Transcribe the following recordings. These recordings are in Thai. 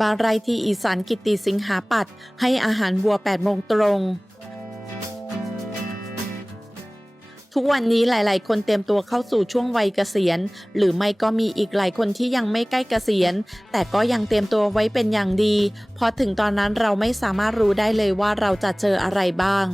บานไรที่อีสานกิติสิงหาปัดให้อาหารวัว 8 โมงตรง ทุกวันนี้หลาย ๆ คนเตรียมตัวเข้าสู่ช่วงวัยเกษียณ หรือไม่ก็มีอีกหลายคนที่ยังไม่ใกล้เกษียณ แต่ก็ยังเตรียมตัวไว้เป็นอย่างดี เพอถึงตอนนั้นเราไม่สามารถรู้ได้เลยว่าเราจะเจออะไรบ้าง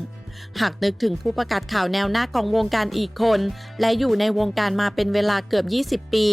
หากนึกถึงผู้ประกาศข่าวแนวหน้าของวงการอีกคน และอยู่ในวงการมาเป็นเวลาเกือบ 20 ปี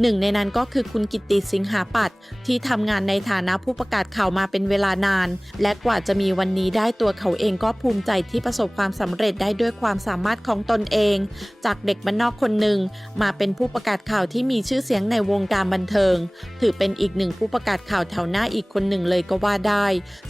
หนึ่งในนั้นก็คือคุณกิตติสิงหาปัตที่ทำงานในฐานะผู้ประกาศข่าวมาเป็นเวลานาน และกว่าจะมีวันนี้ได้ตัวเขาเองก็ภูมิใจที่ประสบความสำเร็จได้ด้วยความสามารถของตนเอง จากเด็กบ้านนอกคนหนึ่งมาเป็นผู้ประกาศข่าวที่มีชื่อเสียงในวงการบันเทิง ถือเป็นอีกหนึ่งผู้ประกาศข่าวแถวหน้าอีกคนหนึ่งเลยก็ว่าได้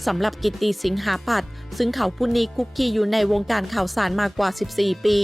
สำหรับกิตติสิงหาปัตย์ ซึ่งเขาผู้นี้คุกคีอยู่ในวงการข่าวสารมากกว่า 14 ปี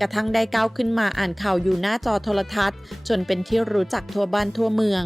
กระทั่งได้ก้าวขึ้นมาอ่านข่าวอยู่หน้าจอโทรทัศน์ จนเป็นที่รู้จักทั่วบ้านทั่วเมือง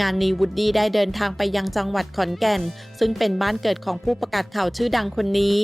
งานนี้วูดดี้ได้เดินทางไปยังจังหวัดขอนแก่น ซึ่งเป็นบ้านเกิดของผู้ประกาศข่าวชื่อดังคนนี้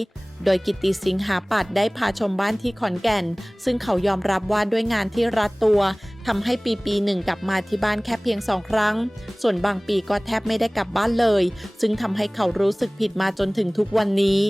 โดยกิติสิงหาปัตย์ได้พาชมบ้านที่ขอนแก่น ซึ่งเขายอมรับว่าด้วยงานที่รัดตัวทำให้ปีปีหนึ่งกลับมาที่บ้านแค่เพียงสองครั้ง ส่วนบางปีก็แทบไม่ได้กลับบ้านเลย ซึ่งทำให้เขารู้สึกผิดมาจนถึงทุกวันนี้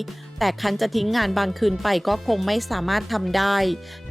แต่คันจะทิ้งงานบางคืนไปก็คงไม่สามารถทำได้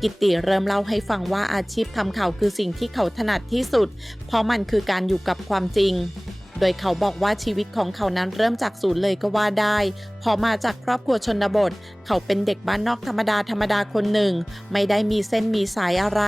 กิตติเริ่มเล่าให้ฟังว่าอาชีพทำข่าวคือสิ่งที่เขาถนัดที่สุด เพราะมันคือการอยู่กับความจริง โดยเขาบอกว่าชีวิตของเขานั้นเริ่มจากศูนย์เลยก็ว่าได้พอมาจากครอบครัวชนบท เขาเป็นเด็กบ้านนอกธรรมดาธรรมดาคนหนึ่ง ไม่ได้มีเส้นมีสายอะไร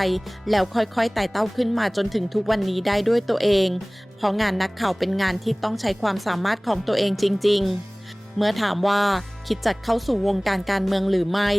แล้วค่อยๆไต่เต้าขึ้นมาจนถึงทุกวันนี้ได้ด้วยตัวเอง เพราะงานนักข่าวเป็นงานที่ต้องใช้ความสามารถของตัวเองจริง ๆ เมื่อถามว่าคิดจะเข้าสู่วงการการเมืองหรือไม่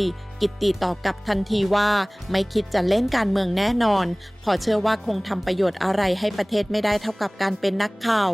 กิตติตอบกลับทันทีว่า ไม่คิดจะเล่นการเมืองแน่นอนเพอเชื่อว่าคงทำประโยชน์อะไรให้ประเทศไม่ได้เท่ากับการเป็นนักข่าว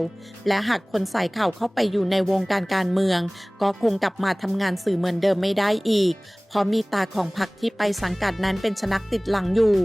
และหากคนสายข่าวเข้าไปอยู่ในวงการการเมือง ก็คงกลับมาทำงานสื่อเหมือนเดิมไม่ได้อีก เพราะมีตาของพรรคที่ไปสังกัดนั้นเป็นชนักติดหลังอยู่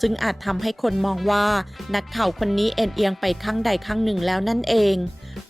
ซึ่งอาจทำให้คนมองว่านักข่าวคนนี้เอ็นเอียงไปข้างใดข้างหนึ่งแล้วนั่นเอง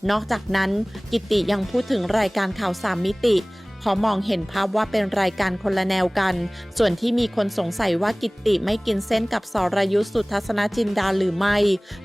นอกจากนั้นกิติยังพูดถึงรายการข่าวสามมิติพอมองเห็นภาพว่าเป็นรายการคนละแนวกัน ส่วนที่มีคนสงสัยว่ากิตติไม่กินเส้นกับสรยุทธสุทัศนจินดาหรือไม่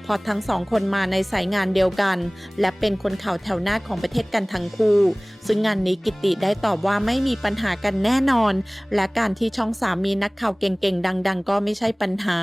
พอทั้งสองคนมาในสายงานเดียวกัน และเป็นคนข่าวแถวหน้าของประเทศกันทั้งคู่ ซึ่งงานนี้กิติได้ตอบว่าไม่มีปัญหากันแน่นอน และการที่ช่องสามมีนักข่าวเก่งๆ ดัง ๆ ก็ไม่ใช่ปัญหา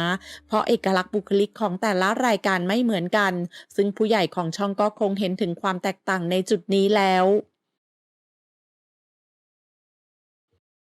เพราะเอกลักษณ์บุคลิกของแต่ละรายการไม่เหมือนกัน ซึ่งผู้ใหญ่ของช่องก็คงเห็นถึงความแตกต่างในจุดนี้แล้ว